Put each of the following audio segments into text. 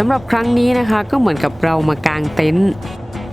สำหรับครั้งนี้นะคะก็เหมือนกับเรามากางเต็นท์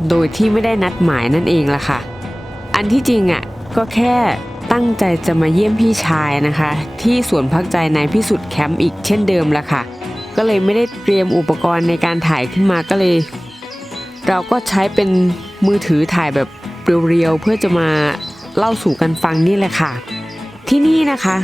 โดยที่ไม่ได้นัดหมายนั่นเองล่ะค่ะ อันที่จริงอะก็แค่ตั้งใจจะมาเยี่ยมพี่ชายนะคะ ที่สวนพักใจในพิสุทธิ์แคมป์อีกเช่นเดิมละค่ะ ก็เลยไม่ได้เตรียมอุปกรณ์ในการถ่ายขึ้นมาก็เลย เราก็ใช้เป็นมือถือถ่ายแบบเรียวๆเพื่อจะมาเล่าสู่กันฟังนี่แหละค่ะ ที่นี่นะคะ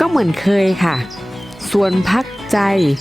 ก็เหมือนเคยค่ะ สวนพักใจ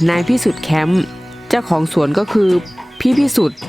นายพิสุทธิ์แคมป์เจ้าของสวนก็คือพี่พิสุทธิ์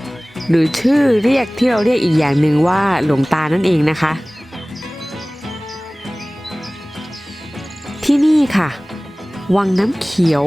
หรือชื่อเรียกที่เราเรียกอีกอย่างหนึ่งว่าหลวงตานั่นเองนะคะ ที่นี่ค่ะ วังน้ำเขียว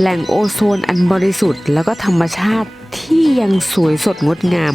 แหล่งโอโซนอันบริสุทธิ์แล้วก็ธรรมชาติที่ยังสวยสดงดงาม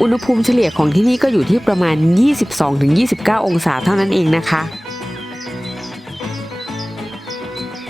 อุณหภูมิเฉลี่ยของที่นี่ก็อยู่ที่ประมาณ 22-29 องศาเท่านั้นเองนะคะ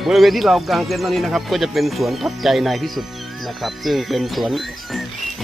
บริเวณที่เรากางเต็นท์ตรงนี้นะครับ ก็จะเป็นสวนทับใจนายพิสุทธิ์นะครับ ซึ่งเป็นสวน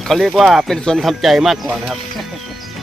เขาเรียกว่าเป็นสวนทำใจมากกว่านะครับ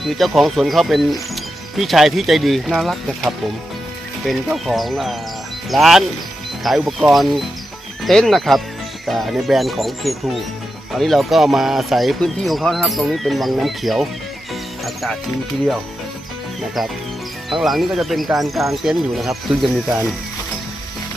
คือเจ้าของสวนเขาเป็นพี่ชายที่ใจดีน่ารักนะครับผมเป็นเจ้าของร้านขายอุปกรณ์เต็นท์นะครับอ่ในแบรนด์ของ K2 ตอนนี้เราก็มาอาศัยพื้นที่ของเขานะครับ ตรงนี้เป็นวังน้ำเขียวอากาศดีทีเดียวนะครับข้างหลังนี่ก็จะเป็นการกางเต็นท์อยู่นะครับ ซึ่งจะมีการ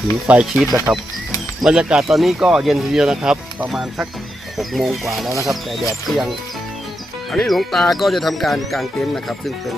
ถึงไฟชีตนะครับ บรรยากาศตอนนี้ก็เย็นทีเดียวนะครับ ประมาณสัก6โมงกว่าแล้วนะครับ แต่แดดก็ยัง อันนี้หลวงตาก็จะทำการกางเต็นท์นะครับ ซึ่งเป็น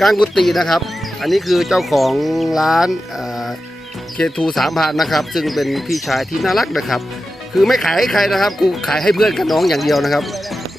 กางกุฏินะครับ อันนี้คือเจ้าของร้านเคทูสามพันนะครับ ซึ่งเป็นพี่ชายที่น่ารักนะครับ คือไม่ขายให้ใครนะครับ กูขายให้เพื่อนกับน้องอย่างเดียวนะครับ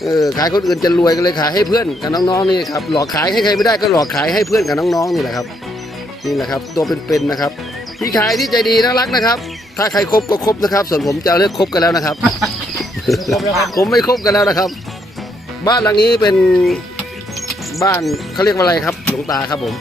เออขายคนอื่นจะรวยก็เลยขายให้เพื่อนกับน้องๆนี่ครับหลอกขายให้ใครไม่ได้ก็หลอกขายให้เพื่อนกับน้องๆนี่แหละครับนี่แหละครับตัวเป็นๆนะครับ พี่ชายที่ใจดีน่ารักนะครับ ถ้าใครครบก็ครบนะครับ ส่วนผมจะเลิกคบกันแล้วนะครับ ผมไม่คบกันแล้วนะครับ บ้านหลังนี้เป็นบ้านเขาเรียกว่าอะไรครับ หลวงตาครับผม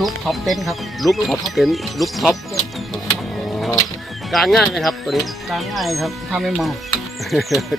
ลุกท็อปเต็นท์ครับลุกท็อปเป็นลุกท็อปอ๋อกางง่ายไหมครับตัวนี้กางง่ายครับถ้าไม่เมา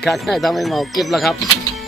กางง่ายถ้าไม่เมาเก็บแล้วครับ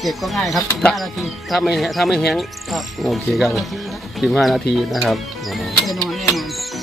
เก็บก็ง่ายครับครับห้านาทีถ้าไม่แห้ถ้าไม่แห้งครับโอเคครับห้านาทีครับสิบห้านาทีนะครับอ๋อแน่นอน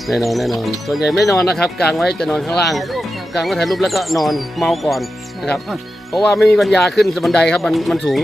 แน่นอนแน่นอนแน่นอน ส่วนใหญ่ไม่นอนนะครับกางไว้จะนอนข้างล่างถ่ายรูปครับกางไว้ถ่ายรูปแล้วก็นอนเมาก่อนนะครับ เพราะว่าไม่มีปัญญาขึ้นบันไดครับมันมันสูง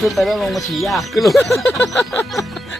ขึ้นไปแล้วลงมาฉี่ยากก็เลย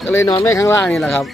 ก็เลยนอนไม่ข้างล่างนี่แหละครับ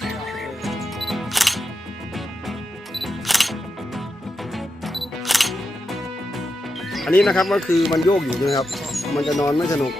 อันนี้นะครับก็คือมันโยกอยู่นะครับ มันจะนอนไม่สนุก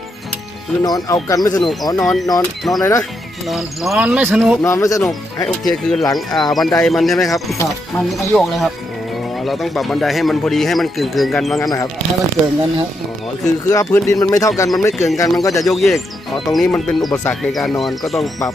คือนอนเอากันไม่สนุก อ๋อนอนนอนนอนอะไรนะ นอนนอนไม่สนุกนอนไม่สนุกให้โอเคคือหลังอ่าบันไดมันใช่ไหมครับครับมันไม่โยกเลยครับอ๋อเราต้องปรับบันไดให้มันพอดีให้มันกึ่งกึ่งๆกันว่างั้นนะครับให้มันเกินกันครับอ๋อคือคือถ้าพื้นดินมันไม่เท่ากันมันไม่เกินกันมันก็จะโยกเยกอ๋อตรงนี้มันเป็นอุปสรรคในการนอนก็ต้องปรับ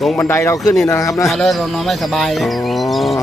ตรงบันไดเราขึ้นนี่นะครับนะมาแล้วเรานอนไม่สบายอ๋อ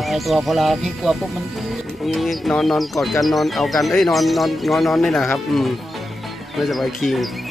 ไอตัวพอเราพลิกตัวปุ๊บมันนี่นอนนอนกอดกันนอนเอากันเอ้ยนอนนอนนอนนอนนี่นะครับอืมไม่สบายคิงเอ่อ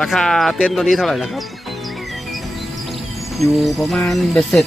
ราคาเต็นท์ตัวนี้เท่าไหร่นะครับ อยู่ประมาณเบ็ดเสร็จ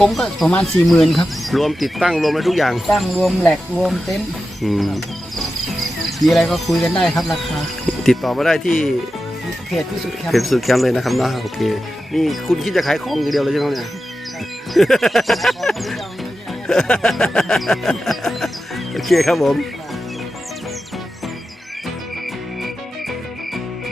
กลมๆก็ประมาณสี่หมื่นครับ รวมติดตั้งรวมอะไรทุกอย่าง ตั้งรวมแหลกรวมเต็นท์อืมมีอะไรก็คุยกันได้ครับราคาติดต่อมาได้ที่เพจที่สุดครับเพจสุดแคมป์เลยนะครับนะโอเคนี่คุณคิดจะขายของอย่างเดียวเลยใช่ไหมเนี่ย โอเคครับผม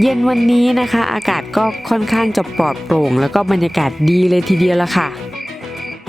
เย็นวันนี้นะคะ อากาศก็ค่อนข้างจะปลอดโปร่ง แล้วก็บรรยากาศดีเลยทีเดียวละค่ะ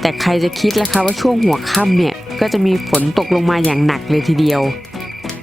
แต่ใครจะคิดล่ะคะว่าช่วงหัวค่ำเนี่ยก็จะมีฝนตกลงมาอย่างหนักเลยทีเดียว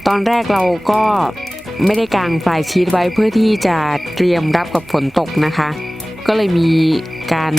ตอนแรกเราก็ไม่ได้กางปลายชีตไว้เพื่อที่จะเตรียมรับกับฝนตกนะคะ ก็เลยมีการ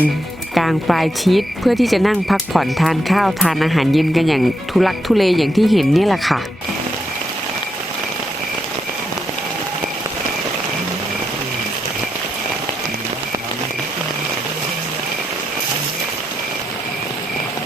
กางปลายชีตเพื่อที่จะนั่งพักผ่อนทานข้าวทานอาหารเย็นกันอย่างทุลักทุเลอย่างที่เห็นนี่แหละค่ะ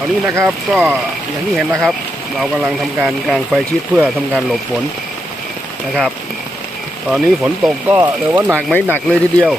อนนี้นะครับก็อย่างที่เห็นนะครับ เรากำลังทำการกางไฟชีตเพื่อทำการหลบฝนนะครับ ตอนนี้ฝนตกก็เลยว่าหนักไหมหนักเลยทีเดียว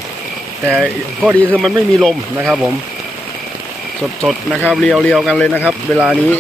แต่ข้อดีคือมันไม่มีลมนะครับผมสดๆนะครับเรียวๆกันเลยนะครับ เวลานี้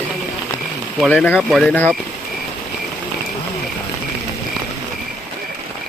ปล่อยเลยนะครับปล่อยเลยนะครับ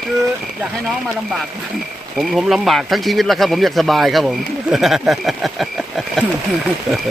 คืออยากให้น้องมาลำบาก ผมผมลำบากทั้งชีวิตแล้วครับ ผมอยากสบายครับผม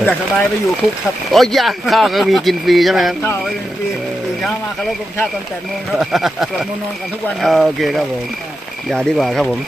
อยากสบายไปอยู่คุกครับโอ้ยยาข้าวก็มีกินฟรีใช่ไหมครับข้าวไว้เป็นปีตื่นเช้ามาเคารพธงชาติตอนแปดโมงครับสวดมนต์นอนกันทุกวันคเอรับอโอเคครับผม อย่าดีกว่าครับผม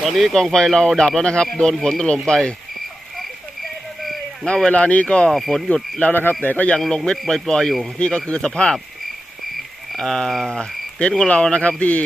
ตอนนี้กองไฟเราดับแล้วนะครับ โดนฝนถล่มไป ณเวลานี้ก็ฝนหยุดแล้วนะครับ แต่ก็ยังลงเม็ดปล่อยๆอยู่นี่ก็คือสภาพเต็นท์ของเรานะครับที่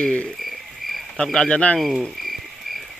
ทำการจะนั่ง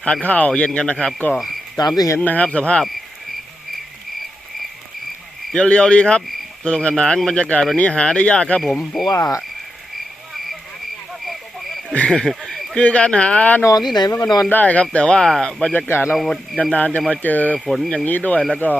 ทานข้าวเย็นกันนะครับ ก็ตามที่เห็นนะครับสภาพเรียวๆดีครับสนุกสนานบรรยากาศแบบนี้หาได้ยากครับ ผม เพราะว่า คือการหานอนที่ไหนมันก็นอนได้ครับ แต่ว่าบรรยากาศเรานานๆจะมาเจอฝนอย่างนี้ด้วย แล้วก็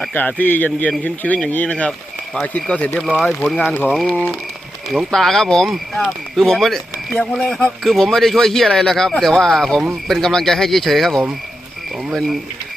อากาศที่เย็นๆชื้นๆอย่างนี้นะครับภารกิจก็เสร็จเรียบร้อย ผลงานของหลวงตาครับผม ครับคือผมไม่ได้เปียกหมดเลยครับ คือผมไม่ได้ช่วยเฮียอะไรแล้วครับ แต่ว่าผมเป็นกำลังใจให้เฉยๆครับผม ผมเป็น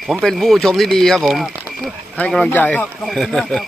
ผมเป็นผู้ชมที่ดีครับผม ให้กำลังใจ ขอบคุณมากครับ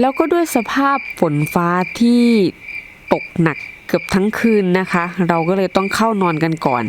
แล้วก็ด้วยสภาพฝนฟ้าที่ตกหนักเกือบทั้งคืนนะคะ เราก็เลยต้องเข้านอนกันก่อน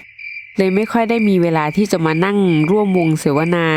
เลยไม่ค่อยได้มีเวลาที่จะมานั่งร่วมวงเสวนา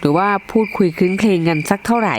หรือว่าพูดคุยคลื้นเคลงกันสักเท่าไหร่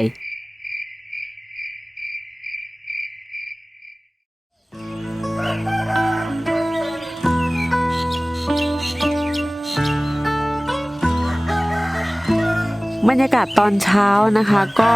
บรรยากาศตอนเช้านะคะก็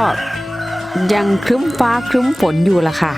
ยังครึ้มฟ้าครึ้มฝนอยู่ละค่ะ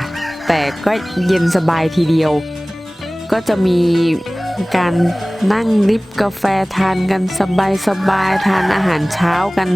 แต่ก็เย็นสบายทีเดียว ก็จะมีการ นั่งริบกาแฟทานกันสบายสบายๆทานอาหารเช้ากัน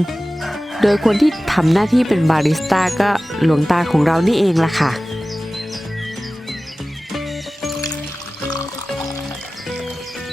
โดยคนที่ทำหน้าที่เป็นบาริสต้าก็หลวงตาของเรานี่เองล่ะค่ะ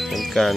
เป็นการ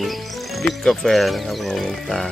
ริบกาแฟนะครับของหลวงตา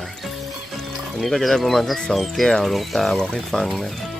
อันนี้ก็จะได้ประมาณสักสองแก้วหลวงตาบอกให้ฟังนะครับ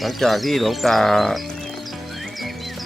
หลังจากที่หลวงตา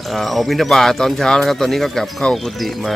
อ่าออกบิณฑบาตตอนเช้านะครับ ตอนนี้ก็กลับเข้ากุฏิมา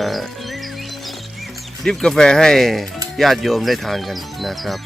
ดริบกาแฟให้ญาติโยมได้ทานกันนะครับ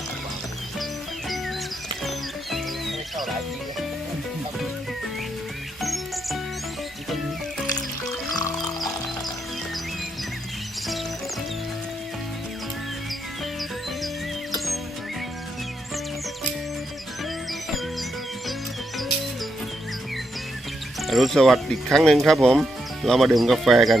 อรุณสวัสดิ์อีกครั้งหนึ่งครับผม เรามาดื่มกาแฟกัน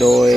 โดย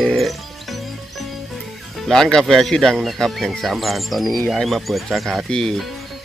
ร้านกาแฟชื่อดังนะครับ แห่งสามผ่านตอนนี้ย้ายมาเปิดสาขาที่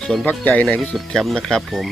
สวนพักใจในพิสุทธิ์แคมป์นะครับผม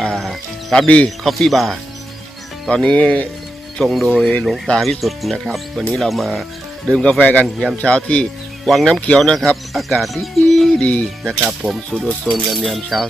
อ่ารับดีคอฟฟี่บาร์ตอนนี้ชงโดยหลวงตาพิสุทธิ์นะครับ วันนี้เรามาดื่มกาแฟกันยามเช้าที่วังน้ำเขียวนะครับ อากาศดีดีนะครับ ผมสูดโอโซนกันยามเช้า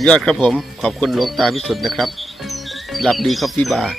สุดยอดครับผม ขอบคุณหลวงตาพิสุทธิ์นะครับ หลับดีคอฟฟี่บาร์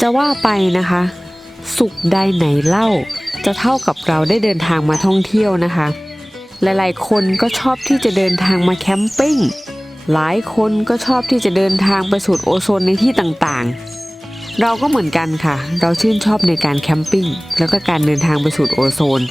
จะว่าไปนะคะ สุขใดไหนเล่า จะเท่ากับเราได้เดินทางมาท่องเที่ยวนะคะ หลายๆ คนก็ชอบที่จะเดินทางมาแคมปิ้งหลายคนก็ชอบที่จะเดินทางไปสูดโอโซนในที่ต่างๆ เราก็เหมือนกันค่ะ เราชื่นชอบในการแคมปิ้งแล้วก็การเดินทางไปสูดโอโซน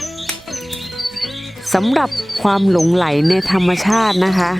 สำหรับความหลงไหลในธรรมชาตินะคะ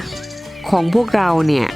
ของพวกเราเนี่ย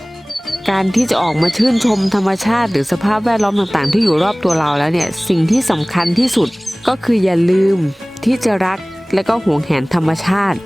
การที่จะออกมาชื่นชมธรรมชาติ หรือสภาพแวดล้อมต่างๆ ที่อยู่รอบตัวเราแล้วเนี่ยสิ่งที่สำคัญที่สุดก็คืออย่าลืมที่จะรักและก็ห่วงแหนธรรมชาติ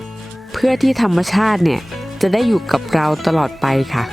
เพื่อที่ธรรมชาติเนี่ยจะได้อยู่กับเราตลอดไปค่ะ